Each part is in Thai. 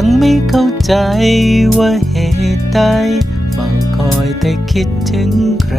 ังไม่เข้าใจว่าเหตุใดเฝ้าคอยแต่คิดถึงใคร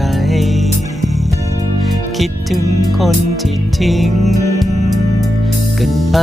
คิดถึงคนที่ทิ้งกันไป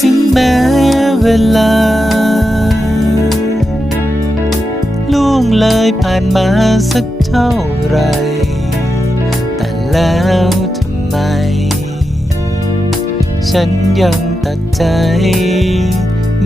ถึงแม้เวลา ล่วงเลยผ่านมาสักเท่าไหรแต่แล้วทำไม ฉันยังตัดใจ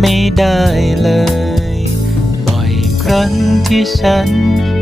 ไม่ได้เลย บ่อยครั้งที่ฉัน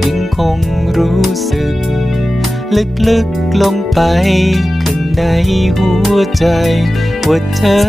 ยังคงรู้สึก ลึกๆลงไป ข้างในหัวใจ ว่าเธอ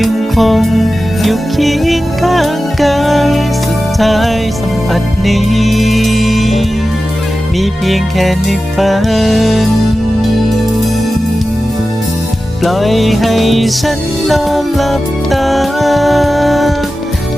ยังคง อยู่เคียงข้างกายสุดท้ายสัมผัสนี้ มีเพียงแค่ในฝัน ปล่อยให้ฉันนอนหลับตา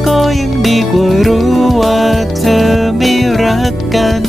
ก็ยังดีกว่ารู้ว่าเธอไม่รักกัน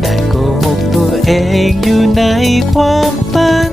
ได้โกหกตัวเองอยู่ในความฝัน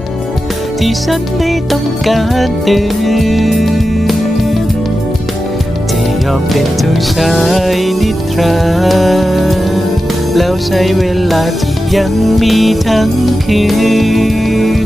ที่ฉันไม่ต้องการตื่นจะยอมเป็นเจ้าชายนิทราแล้วใช้เวลาที่ยังมีทั้งคื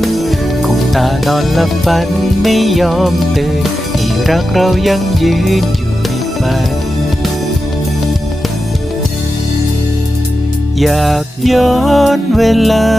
น ตานอนหลับฝันไม่ยอมตื่นที่รักเรายังยืนอยู่ในฝันอยากย้อนเวลา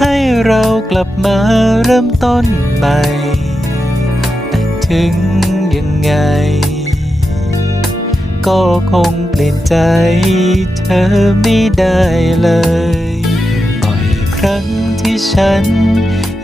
ให้เรากลับมาเริ่มต้นใหม่ แต่ถึงยังไง ก็คงเปลี่ยนใจเธอไม่ได้เลย รั้งที่ฉัน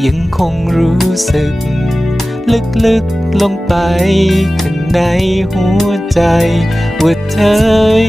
ยังคงรู้สึก ลึกๆลงไป ข้างในหัวใจ ว่าเธอ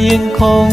ยังคง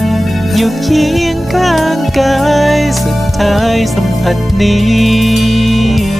อยู่เคียงข้างกายสุดท้ายสัมผัสนี้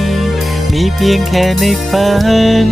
มีเพียงแค่ในฝัน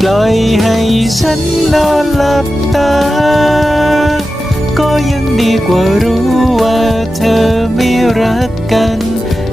ปล่อยให้ฉันนอนหลับตา ก็ยังดีกว่ารู้ว่าเธอไม่รักกัน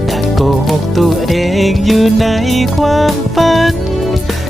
ได้โกหกตัวเองอยู่ในความฝัน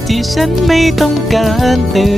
ที่ฉันไม่ต้องการตื่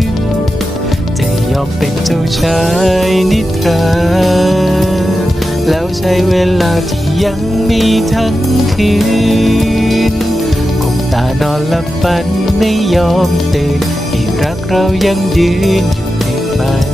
นจะยอมเป็นเจ้าชายนิทราแล้วใช้เวลาที่ยังมีทั้งคืนคงตานอนหลับฝันไม่ยอมตื่นให้รักเรายังยืนอยู่ ในฝัน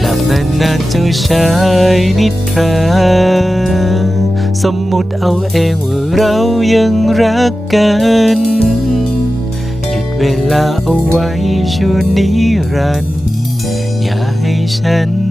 หลับนานๆเจ้าชายนิทราสมมุติเอาเองว่าเรายังรักกัน หยุดเวลาเอาไว้ชั่วนิรันดร์อย่าให้ฉัน